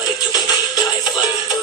like, die flat.